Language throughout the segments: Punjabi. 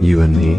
You and me.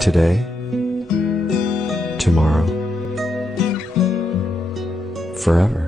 Today. Tomorrow. Forever.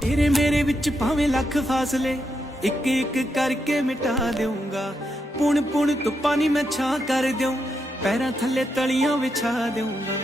ਤੇਰੇ ਮੇਰੇ ਵਿੱਚ ਭਾਵੇਂ ਲੱਖ ਫਾਸਲੇ, ਇੱਕ ਇੱਕ ਕਰਕੇ ਮਿਟਾ ਦੇਊਂਗਾ ਪੁਣ ਪੁਣ ਧੁੱਪਾਂ ਨੀ ਮੈਂ ਛਾਂ ਕਰ ਦਿਉ ਪੈਰਾਂ ਥੱਲੇ ਤਲੀਆਂ ਵਿਛਾ ਦੇਊਂਗਾ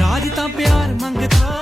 ਰਾਜ ਤਾਂ ਪਿਆਰ ਮੰਗਦਾ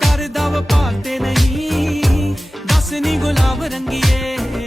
ਕਰਦਾ ਵਪਾਰ ਤੇ ਨਹੀਂ, ਦੱਸ ਨੀ ਗੁਲਾਬ ਰੰਗੀਏ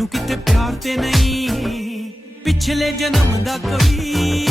ਮੈਨੂੰ ਕਿਤੇ ਪਿਆਰ ਤੇ ਨਹੀਂ। ਪਿਛਲੇ ਜਨਮ ਦਾ ਕੋਈ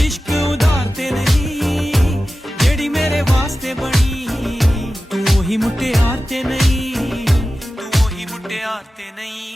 ਇਸ਼ਕ ਉਧਾਰ ਤੇ ਨਹੀਂ। ਜਿਹੜੀ ਮੇਰੇ ਵਾਸਤੇ ਬਣੀ, ਤੂੰ ਉਹੀ ਮੁਟਿਆਰ ਤੇ ਨਹੀਂ। ਤੂੰ ਉਹੀ ਮੁਟਿਆਰ ਤੇ ਨਹੀਂ।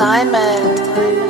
Diamond.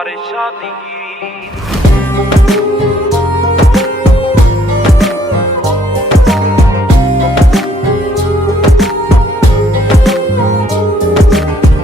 ਬਾਰਿਸ਼ਾਂ ਦੀ।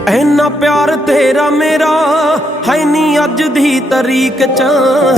ਹੀਰ ਪਿਆਰ ਤੇਰਾ ਮੇਰਾ ਹੈ ਨੀ ਅੱਜ ਦੀ ਤਰੀਕ ਚ।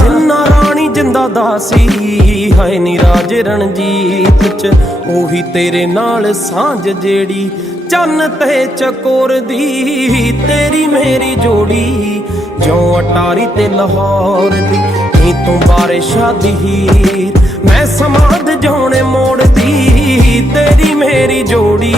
ਇੰਨਾ ਰਾਣੀ ਜਿੰਦਾ ਦਾਸੀ ਹੈ ਨੀ ਰਾਜ ਰਣਜੀਤ ਚ। ਉਹੀ ਤੇਰੇ ਨਾਲ ਸਾਂਝ ਜਿਹੜੀ, ਚੰਨ ਤੇ ਚਕੋਰ ਦੀ। ਤੇਰੀ ਮੇਰੀ ਜੋੜੀ ਜਿਉਂ ਅਟਾਰੀ ਤੇ ਲਾਹੌਰ ਦੀ ਨੀ ਤੂੰ ਬਾਰਿਸ਼ਾਂ ਦੀ ਹੀਰ। ਮੈਂ ਸਮਾਦ ਜਾਉਣੇ ਮੋੜਦੀ ਤੇਰੀ ਮੇਰੀ ਜੋੜੀ।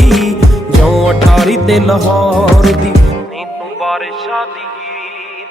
ਜਿਉਂ ਅਟਾਰੀ ਤੇ ਲਾਹੌਰ ਦੀ ਨੀ ਤੂੰ ਬਾਰਿਸ਼ਾਂ ਦੀ ਹੀਰ।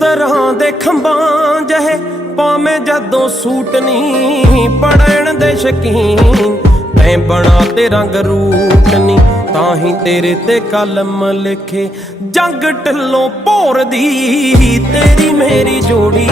ਤਰ੍ਹਾਂ ਦੇ ਖੰਬਾਂ ਜਹੇ ਪਾਵੇਂ ਜਦੋਂ ਸੂਟ ਨਹੀਂ ਪੜਨ ਦੇ ਸ਼ਕੀਨ। ਤੈਂ ਬਣਾ ਤੇ ਰੰਗ ਰੂਟ ਨਹੀਂ ਤਾਂ ਹੀ ਤੇਰੇ ਤੇ ਕਲਮ ਲਿਖੇ, ਜੰਗ ਢਿੱਲੋਂ ਭੋਰਦੀ ਤੇਰੀ ਮੇਰੀ ਜੋੜੀ।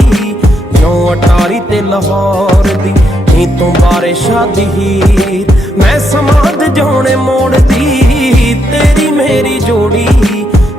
ਜਿਉਂ ਅਟਾਰੀ ਤੇ ਲਾਹੌਰ ਦੀ, ਨੀ ਤੂੰ ਬਾਰੇ ਸ਼ਾਦੀ ਹੀਰ। ਮੈਂ ਸਮਾਦ ਜਾਉਣੇ ਮੋੜਦੀ ਤੇਰੀ ਮੇਰੀ ਜੋੜੀ।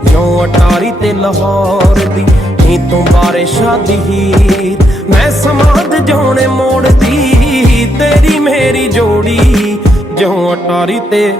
ਜਿਉਂ ਅਟਾਰੀ ਤੇ ਲਾਹੌਰ ਦੀ, ਨੀ ਤੂੰ ਬਾਰੇ ਸ਼ਾਦੀ ਹੀਰ। ਮੈਂ ਸਮਾਦ ਜਾਉਣੇ ਮੋੜਦੀ ਤੇਰੀ ਮੇਰੀ ਜੋੜੀ। ਜਿਉਂ ਅਟਾਰੀ ਤੇ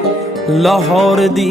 ਲਾਹੌਰ ਦੀ।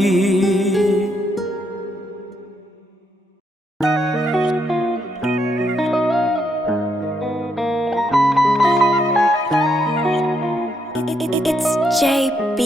It's JB.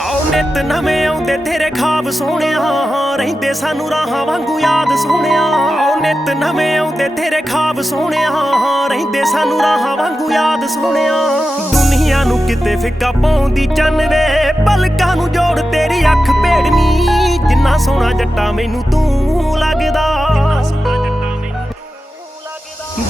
ਆਉ ਨਿਤ ਨਵੇਂ ਆਉਂਦੇ ਤੇਰੇ ਖਾਬ ਸੋਹਣਿਆ ਰਹਿੰਦੇ ਸਾਨੂੰ ਰਾਹਾਂ ਵਾਂਗੂ ਯਾਦ ਸੋਹਣਿਆ। ਆਉ ਨਿਤ ਨਵੇਂ ਆਉਂਦੇ ਤੇਰੇ ਖਾਬ ਸੋਹਣਿਆ ਰਹਿੰਦੇ ਸਾਨੂੰ ਰਾਹਾਂ ਵਾਂਗੂ ਯਾਦ ਸੋਹਣਿਆ। ਦੁਨੀਆ ਨੂੰ ਕਿਤੇ ਫਿੱਕਾ ਪਾਉਂਦੀ ਚੰਨ ਵੇ। ਪਲਕਾਂ ਨੂੰ ਜੋੜ ਤੇਰੀ ਅੱਖ ਭੇੜਨੀ। ਜਿੰਨਾ ਸੋਹਣਾ ਜੱਟਾ ਮੈਨੂੰ ਤੂੰ ਲੱਗਦਾ।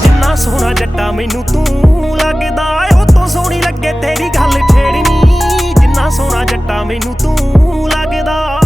ਜਿੰਨਾ ਸੋਹਣਾ ਜੱਟਾ ਮੈਨੂੰ ਤੂੰ ਲੱਗਦਾ। ਉਹ ਤੋਂ ਸੋਹਣੀ ਲੱਗੇ ਤੇਰੀ ਗੱਲ ਛੇੜਨੀ। ਜਿੰਨਾ ਸੋਹਣਾ ਜੱਟਾ ਮੈਨੂੰ ਤੂੰ ਲੱਗਦਾ।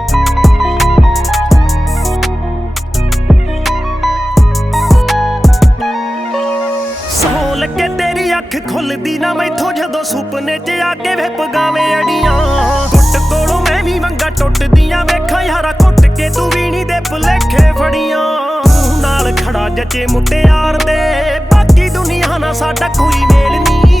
ਖੜਾ ਮੁਟਿਆਰ ਦੇ। ਬਾਕੀ ਦੁਨੀਆ ਨਾਲ ਸਾਡਾ ਕੋਈ ਮੇਲ ਨਹੀਂ।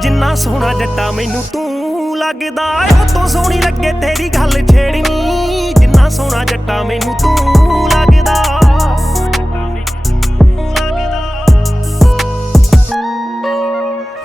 ਜਿੰਨਾ ਸੋਹਣਾ ਜੱਟਾ ਮੈਨੂੰ ਤੂੰ ਲੱਗਦਾ ਉਹ ਤੋਂ ਸੋਹਣੀ ਲੱਗੇ ਤੇਰੀ ਗੱਲ ਛੇੜਨੀ। ਜਿੰਨਾ ਸੋਹਣਾ ਜੱਟਾ ਮੈਨੂੰ ਤੂੰ ਲੱਗਦਾ।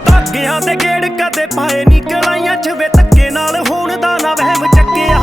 ਧਾਗਿਆਂ ਦੇ ਗੇੜ ਕਦੇ ਪਾਏ ਨੀ, ਕਲਾਈਆਂ ਚ ਵੇ ਧੱਕੇ ਨਾਲ ਹੋਣ ਦਾ ਨਾ ਵਹਿਮ ਚੱਕਿਆ।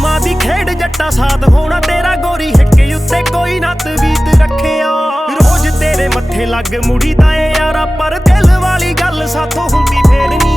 ਕਰਮਾਂ ਦੀ ਖੇਡ ਜੱਟਾ ਸਾਥ ਹੋਣਾ ਤੇਰਾ ਗੋਰੀ ਹਿੱਕੇ ਉੱਤੇ ਕੋਈ ਨਾ ਤਵੀਤ ਰੱਖਿਆ। ਰੋਜ਼ ਤੇਰੇ ਮੱਥੇ ਲੱਗ ਮੁੜੀ ਦਾ ਏ ਯਾਰਾ ਪਰ ਦਿਲ ਵਾਲੀ ਗੱਲ ਸਾਥੋਂ ਹੁੰਦੀ ਫੇਰ ਨੀ।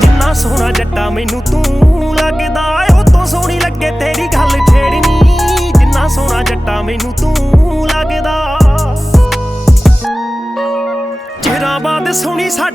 ਜਿੰਨਾ ਸੋਹਣਾ ਜੱਟਾ ਮੈਨੂੰ ਤੂੰ ਲੱਗਦਾ, ਉਹ ਤੋਂ ਸੋਹਣੀ ਲੱਗੇ ਤੇਰੀ ਗੱਲ ਛੇੜਨੀ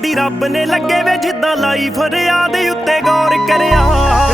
ਸਾਡੀ ਰੱਬ ਨੇ ਲੱਗੇ ਵੇ ਜਿੱਦਾਂ ਲਾਈ ਫਰਿਆਦ ਉੱਤੇ ਗੌਰ ਕਰਿਆ।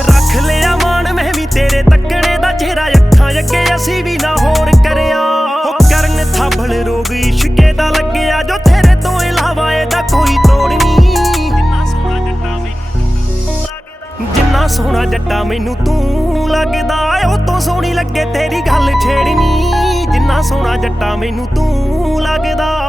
ਰੱਖ ਲਿਆ ਮਾਣ, ਮੈਂ ਵੀ ਤੇਰੇ ਤੱਕਣੇ ਦਾ ਚਿਹਰਾ, ਅੱਖਾਂ ਅੱਗੇ ਅਸੀਂ ਵੀ ਨਾ ਹੋਰ ਕਰਿਆ। ਉਹ ਕਰਨ ਥਾਬਲ ਰੋਗ ਇਸ਼ਕੇ ਦਾ ਲੱਗਿਆ, ਜੋ ਤੇਰੇ ਤੋਂ ਇਲਾਵਾ ਇਹਦਾ ਕੋਈ ਤੋੜ ਨਹੀਂ। ਜਿੰਨਾ ਸੋਹਣਾ ਜੱਟਾ ਮੈਨੂੰ ਜਿੰਨਾ ਸੋਹਣਾ ਜੱਟਾ ਮੈਨੂੰ ਤੂੰ ਲੱਗਦਾ ਉਹ ਤੋਂ ਸੋਹਣੀ ਲੱਗੇ ਤੇਰੀ ਗੱਲ ਛੇੜਨੀ। ਜਿੰਨਾ ਸੋਹਣਾ ਜੱਟਾ ਮੈਨੂੰ ਤੂੰ ਲੱਗਦਾ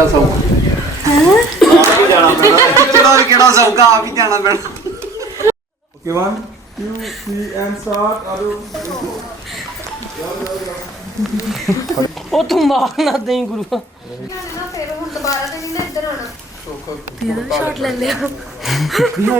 ਕਿਹੜਾ ਸੌਖਾ ਵੀ ਕਿਹੜਾ ਸੌਖਾ ਆਪ ਹੀ ਜਾਣਾ ਪੈਣਾ। Okay, one, two, three, and start. Aru. ਉਹ ਤੂੰ ਮਾਰ ਨਾ ਦੇਈ ਗੁਰੂ। ਫਿਰ ਹੁਣ ਦੁਬਾਰਾ ਤੇ ਨਹੀਂ ਨਾ ਇੱਧਰ ਆਉਣਾ ਸ਼ਾਟ ਲੈ ਲਿਆ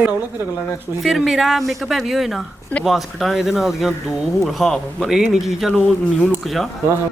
ਆਉਣਾ ਫਿਰ ਅਗਲਾ ਨੈਕਸਟ ਫਿਰ ਮੇਰਾ ਮੇਕਅਪ ਹੈਵੀ ਹੋਏ ਨਾ। ਵਾਸਕਟਾਂ ਇਹਦੇ ਨਾਲ ਦੀਆਂ ਦੋ ਹੋਰ ਹਾਫ ਪਰ ਇਹ ਨਹੀਂ ਚੀਜ਼ ਚਲ ਨਿਊ ਲੁੱਕ ਜਾ। ਹਾਂ ਹਾਂ।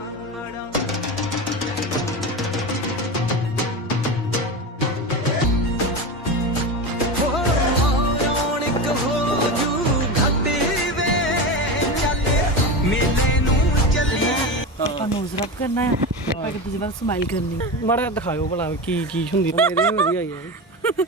ਰਬ ਕਰਨਾ ਹੈ। ਆਪਾਂ ਕਿ ਦੂਜੇ ਵੱਲ ਸਮਾਈਲ ਕਰਨੀ। ਮਾੜਾ ਦਿਖਾਇਓ ਭਲਾ ਕੀ ਚੀਜ਼ ਹੁੰਦੀ ਹੈ ਮੇਰੇ ਵੀ ਵਧੀਆ ਯਾਰ।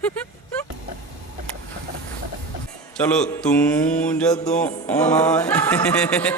ਚਲੋ ਤੂੰ ਜਦੋਂ ਆਉਣਾ ਹੈ।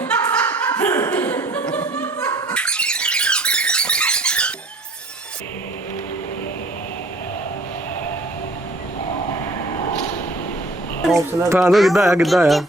ਤਾਂ ਦੋ ਕਿੱਦਾਂ ਆ ਕਿੱਦਾਂ ਆ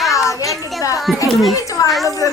ਆ ਗਿਆ ਕਿੱਦਾਂ ਚਵਾਲ ਲੋ ਫਿਰ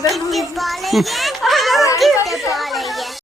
过了眼。